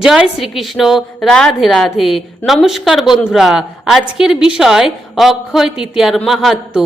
জয় শ্রীকৃষ্ণ, রাধে রাধে। নমস্কার বন্ধুরা, আজকের বিষয় অক্ষয় তৃতীয়ার মাহাত্ম।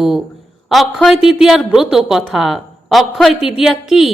অক্ষয় তৃতীয়ার ব্রত কথা। অক্ষয় তৃতীয়া কি?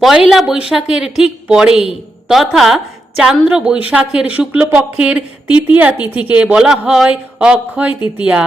পয়লা বৈশাখের ঠিক পরেই তথা চান্দ্র বৈশাখের শুক্লপক্ষের তৃতীয়া তিথিকে বলা হয় অক্ষয় তৃতীয়া।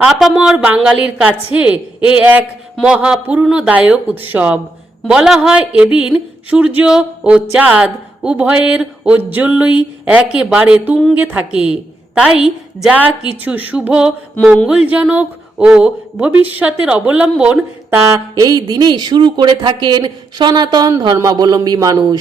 আপামর বাঙালির কাছে এ এক মহাপূর্ণদায়ক উৎসব। বলা হয় এদিন সূর্য ও চাঁদ উভয়ের ঔজ্জ্বল্যই একেবারে তুঙ্গে থাকে। তাই যা কিছু শুভ, মঙ্গলজনক ও ভবিষ্যতের অবলম্বন, তা এই দিনেই শুরু করে থাকেন সনাতন ধর্মাবলম্বী মানুষ।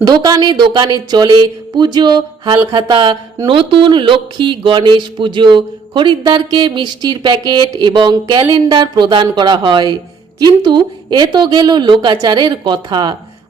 দোকানে দোকানে চলে পুজো, হালখাতা, নতুন লক্ষ্মী গণেশ পুজো, খরিদ্দারকে মিষ্টির প্যাকেট এবং ক্যালেন্ডার প্রদান করা হয়। কিন্তু এ তো গেল লোকাচারের কথা।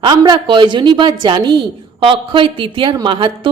আমরা কয়জনই বা জানি অক্ষয় তৃতীয়ার মাহাত্ম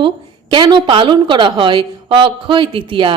কেন পালন করা হয় অক্ষয় তৃতীয়া?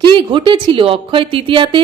কি ঘটেছিল অক্ষয় তৃতীয়াতে?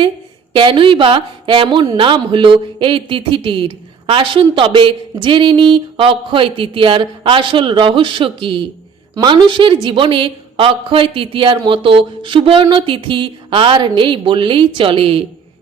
কেনই বা এমন নাম হলো এই তিথিটির? আসুন তবে জেনে নি অক্ষয় তৃতীয়ার আসল রহস্য কি? মানুষের জীবনে অক্ষয় তৃতীয়ার মতো সুবর্ণ তিথি আর নেই বললেই চলে।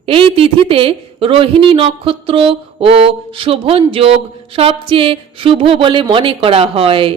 এই তিথিতে রোহিণী নক্ষত্র ও শোভন যোগ সবচেয়ে শুভ বলে মনে করা হয়।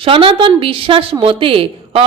সনাতন বিশ্বাস মতে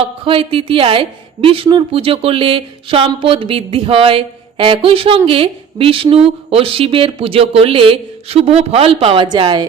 অক্ষয় তৃতীয়ায় বিষ্ণুর পুজো করলে সম্পদ বৃদ্ধি হয়। একই সঙ্গে বিষ্ণু ও শিবের পুজো করলে শুভ ফল পাওয়া যায়।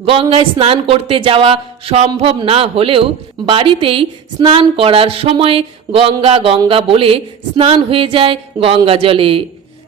গঙ্গায় স্নান করতে যাওয়া সম্ভব না হলেও বাড়িতেই স্নান করার সময় গঙ্গা গঙ্গা বলে স্নান হয়ে যায় গঙ্গা জলে।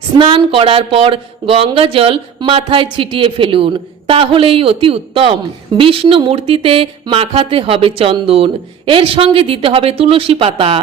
স্নান করার পর গঙ্গা জল মাথায় ছিটিয়ে ফেলুন। তাহলেই অতি উত্তম। বিষ্ণু মূর্তিতে মাখাতে হবে চন্দন, এর সঙ্গে দিতে হবে তুলসী পাতা।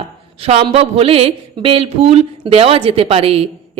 সম্ভব হলে বেলফুল দেওয়া যেতে পারে।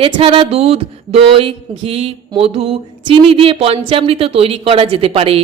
এছাড়া দুধ, দই, ঘি, মধু, চিনি দিয়ে পঞ্চামৃত তৈরি করা যেতে পারে।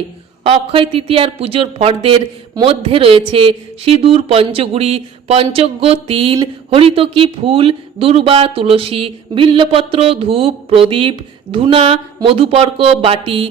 অক্ষয় তৃতীয়ার পুজোর ফর্দের মধ্যে রয়েছে সিঁদুর, পঞ্চগুড়ি, পঞ্চজ্ঞ, তিল, হরিতকি ফুল, দুর্বা, তুলসী, বিল্লপত্র, ধূপ, প্রদীপ, ধুনা, মধুপর্ক, বাটি,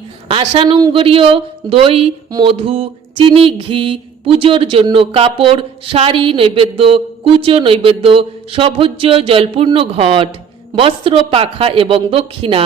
আশানুঙ্গরীয়, দই, মধু, চিনি, ঘি, পুজোর জন্য কাপড়, শাড়ি, নৈবেদ্য, কুচো নৈবেদ্য, সভোজ্য, জলপূর্ণ ঘট, বস্ত্র, পাখা এবং দক্ষিণা।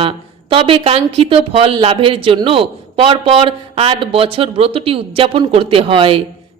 তবে কাঙ্ক্ষিত ফল লাভের জন্য পরপর আট বছর ব্রতটি উদযাপন করতে হয়।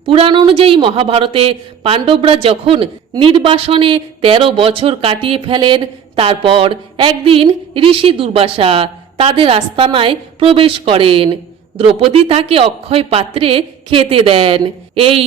পুরাণ অনুযায়ী মহাভারতে পাণ্ডবরা যখন নির্বাসনে ১৩ বছর কাটিয়ে ফেলেন, তারপর একদিন ঋষি দুর্বাসা তাদের আস্তানায় প্রবেশ করেন। দ্রৌপদী তাকে অক্ষয় পাত্রে খেতে দেন। এই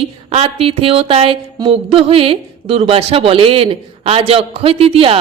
আতিথেয়তায় মুগ্ধ হয়ে দুর্বাসা বলেন, আজ অক্ষয় তৃতীয়া।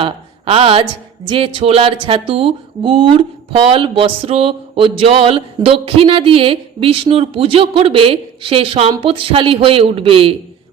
আজ যে ছোলার ছাতু, গুড় ফল, বস্ত্র ও জল দক্ষিণা দিয়ে বিষ্ণুর পুজো করবে, সে সম্পদশালী হয়ে উঠবে।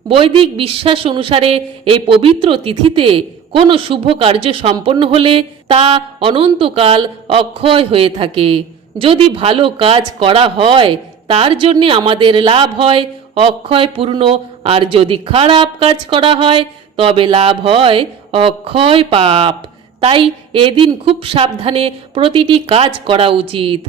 বৈদিক বিশ্বাস অনুসারে এই পবিত্র তিথিতে কোনো শুভ কার্য সম্পন্ন হলে তা অনন্তকাল অক্ষয় হয়ে থাকে। যদি ভালো কাজ করা হয়, তার জন্যে আমাদের লাভ হয় অক্ষয় পূর্ণ আর যদি খারাপ কাজ করা হয়, তবে লাভ হয় অক্ষয় পাপ। তাই এদিন খুব সাবধানে প্রতিটি কাজ করা উচিত।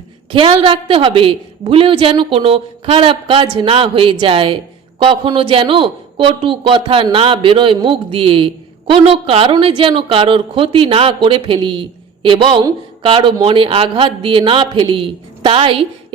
খেয়াল রাখতে হবে, ভুলেও যেন কোনো খারাপ কাজ না হয়ে যায়। কখনো যেন কটু কথা না বেরোয় মুখ দিয়ে, কোনো কারণে যেন কারোর ক্ষতি না করে ফেলি এবং কারও মনে আঘাত দিয়ে না ফেলি। তাই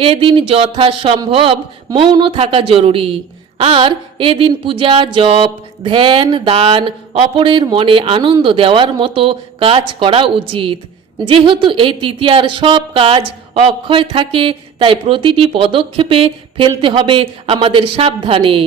এদিন যথাসম্ভব মৌন থাকা জরুরি। আর এদিন পূজা, জপ, ধ্যান, দান, অপরের মনে আনন্দ দেওয়ার মতো কাজ করা উচিত। যেহেতু এই তৃতীয়ার সব কাজ অক্ষয় থাকে, তাই প্রতিটি পদক্ষেপে ফেলতে হবে আমাদের সাবধানে।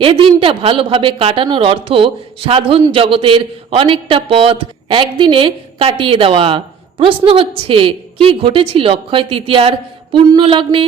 এ দিনটা ভালোভাবে কাটানোর অর্থ সাধন জগতের অনেকটা পথ একদিনে কাটিয়ে দেওয়া। প্রশ্ন হচ্ছে, কি ঘটেছিল অক্ষয় তৃতীয়ার পুণ্যলগ্নে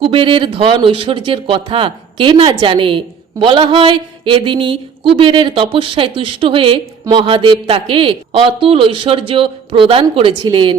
কুবেরের ধন ঐশ্বর্যের কথা কে না জানে। বলা হয়, এদিনই কুবেরের তপস্যায় তুষ্ট হয়ে মহাদেব তাকে অতুল ঐশ্বর্য প্রদান করেছিলেন।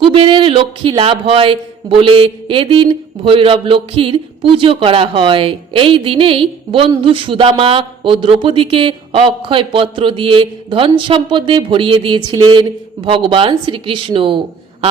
কুবেরের লক্ষ্মী লাভ হয় বলে এদিন ভৈরব লক্ষ্মীর পুজো করা হয়। এই দিনেই বন্ধু সুদামা ও দ্রৌপদীকে অক্ষয় পত্র দিয়ে ধন সম্পদে ভরিয়ে দিয়েছিলেন ভগবান শ্রীকৃষ্ণ।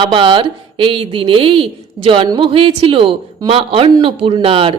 আবার এই দিনেই জন্ম হয়েছিল মা অন্নপূর্ণার।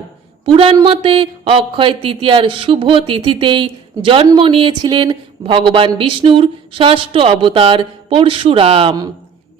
পুরাণ মতে অক্ষয় তৃতীয়ার শুভ তিথিতেই জন্ম নিয়েছিলেন ভগবান বিষ্ণুর ষষ্ঠ অবতার পরশুরাম।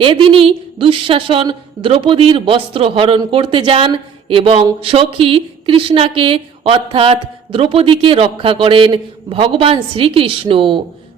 এদিনই দুঃশাসন দ্রৌপদীর বস্ত্র হরণ করতে যান এবং সখী কৃষ্ণাকে অর্থাৎ দ্রৌপদীকে রক্ষা করেন ভগবান শ্রীকৃষ্ণ।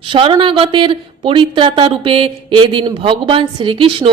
শরণাগতের পরিত্রাতা রূপে এদিন ভগবান শ্রীকৃষ্ণ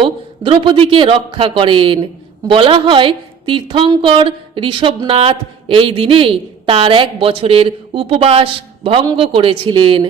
দ্রৌপদীকে রক্ষা করেন। বলা হয় তীর্থঙ্কর ঋষভনাথ এই দিনেই তার এক বছরের উপবাস ভঙ্গ করেছিলেন।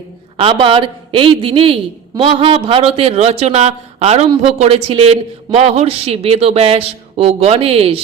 আবার এই দিনেই মহাভারতের রচনা আরম্ভ করেছিলেন মহর্ষি বেদব্যাস ও গণেশ।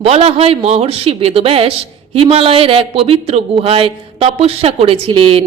বলা হয় মহর্ষি বেদব্যাস হিমালয়ের এক পবিত্র গুহায় তপস্যা করেছিলেন।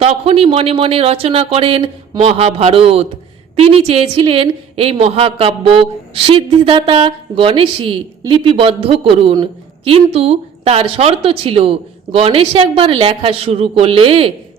তখনই মনে মনে রচনা করেন মহাভারত। তিনি চেয়েছিলেন এই মহাকাব্য সিদ্ধিদাতা গণেশই লিপিবদ্ধ করুন। কিন্তু তার শর্ত ছিল, গণেশ একবার লেখা শুরু করলে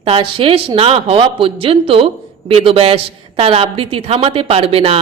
তা শেষ না হওয়া পর্যন্ত বেদব্যাস তার আবৃত্তি থামাতে পারবে না।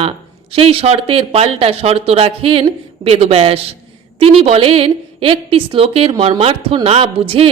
সেই শর্তের পাল্টা শর্ত রাখেন বেদব্যাস। তিনি বলেন, একটি শ্লোকের মর্মার্থ না বুঝে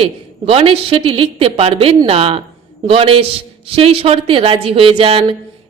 গণেশ সেটি লিখতে পারবেন না। গণেশ সেই শর্তে রাজি হয়ে যান।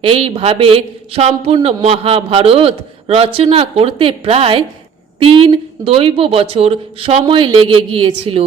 এইভাবে সম্পূর্ণ মহাভারত রচনা করতে প্রায় তিন দৈব বছর সময় লেগে গিয়েছিল।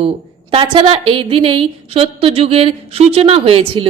তাছাড়া এই দিনেই সত্যযুগের সূচনা হয়েছিল।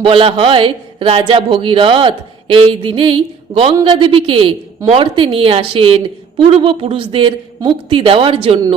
বলা হয়, রাজা ভগীরথ এই দিনেই গঙ্গা দেবীকে মর্তে নিয়ে আসেন পূর্বপুরুষদের মুক্তি দেওয়ার জন্য।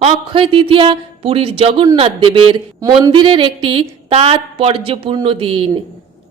অক্ষয় তৃতীয়া পুরীর জগন্নাথ দেবের মন্দিরের একটি তাৎপর্যপূর্ণ দিন।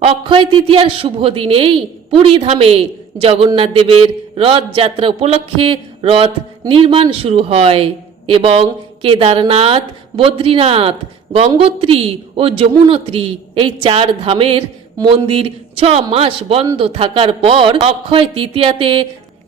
অক্ষয় তৃতীয়ার শুভ দিনেই পুরী ধামে জগন্নাথ দেবের রথযাত্রা উপলক্ষে রথ নির্মাণ শুরু হয় এবং কেদারনাথ, বদ্রীনাথ, গঙ্গোত্রী ও যমুনোত্রী এই চার ধামের মন্দির ছ মাস বন্ধ থাকার পর অক্ষয় তৃতীয়াতে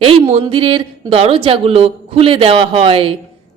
এই মন্দিরের দরজাগুলো খুলে দেওয়া হয়।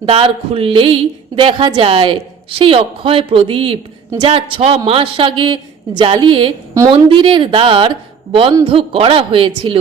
দ্বার খুললেই দেখা যায়, সেই অক্ষয় প্রদীপ যা ছ মাস আগে জ্বালিয়ে মন্দিরের দ্বার বন্ধ করা হয়েছিল।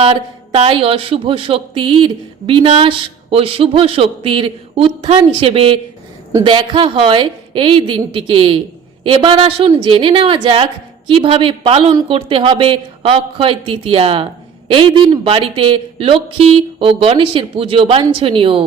আর তাই অশুভ শক্তির বিনাশ ও শুভ শক্তির উত্থান হিসেবে দেখা হয় এই দিনটিকে। এবার আসুন জেনে নেওয়া যাক কীভাবে পালন করতে হবে অক্ষয় তৃতীয়া। এই দিন বাড়িতে লক্ষ্মী ও গণেশের পুজো বাঞ্ছনীয়।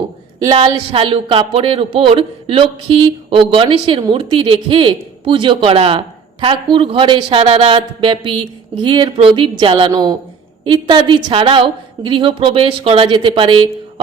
লাল শালু কাপড়ের উপর লক্ষ্মী ও গণেশের মূর্তি রেখে পুজো করা। ঠাকুর ঘরে সারা রাত ব্যাপী ঘিয়ের প্রদীপ জ্বালানো। ইত্যাদি ছাড়াও গৃহপ্রবেশ করা যেতে পারে।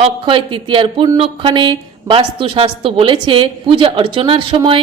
অক্ষয় তৃতীয়ার পূর্ণক্ষণে বাস্তুশাস্ত্র বলেছে, পূজা অর্চনার সময়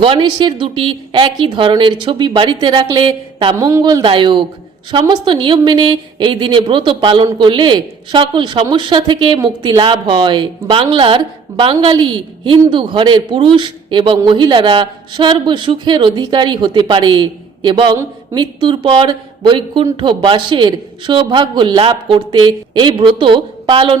গণেশের দুটি একই ধরনের ছবি বাড়িতে রাখলে তা মঙ্গলদায়ক। সমস্ত নিয়ম মেনে এই দিনে ব্রত পালন করলে সকল সমস্যা থেকে মুক্তি লাভ হয়। বাংলার বাঙালি হিন্দু ঘরের পুরুষ এবং মহিলারা সর্বসুখের অধিকারী হতে পারে এবং মৃত্যুর পর বৈকুণ্ঠ বাসের সৌভাগ্য লাভ করতে এই ব্রত পালন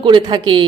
করে থাকে।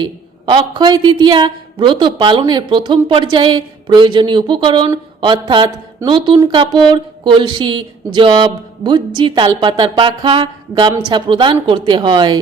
অক্ষয় তৃতীয়া ব্রত পালনের প্রথম পর্যায়ে প্রয়োজনীয় উপকরণ, অর্থাৎ নতুন কাপড়, কলসি, জব, ভুজ্জি, তালপাতার পাখা, গামছা প্রদান করতে হয়।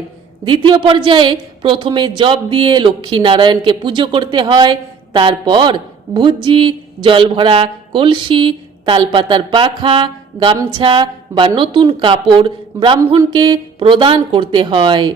দ্বিতীয় পর্যায়ে প্রথমে জব দিয়ে লক্ষ্মী নারায়ণকে পুজো করতে হয়। তারপর ভুজ্জি জল ভরা কলসি, তালপাতার পাখা, গামছা বা নতুন কাপড় ব্রাহ্মণকে প্রদান করতে হয়।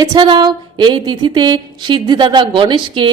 এছাড়াও এই তিথিতে সিদ্ধিদাতা গণেশকে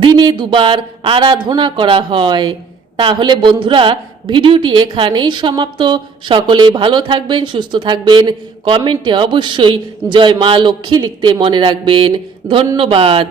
দিনে দুবার আরাধনা করা হয়। তাহলে বন্ধুরা, ভিডিওটি এখানেই সমাপ্ত। সকলে ভালো থাকবেন, সুস্থ থাকবেন। কমেন্টে অবশ্যই জয় মা লক্ষ্মী লিখতে মনে রাখবেন। ধন্যবাদ।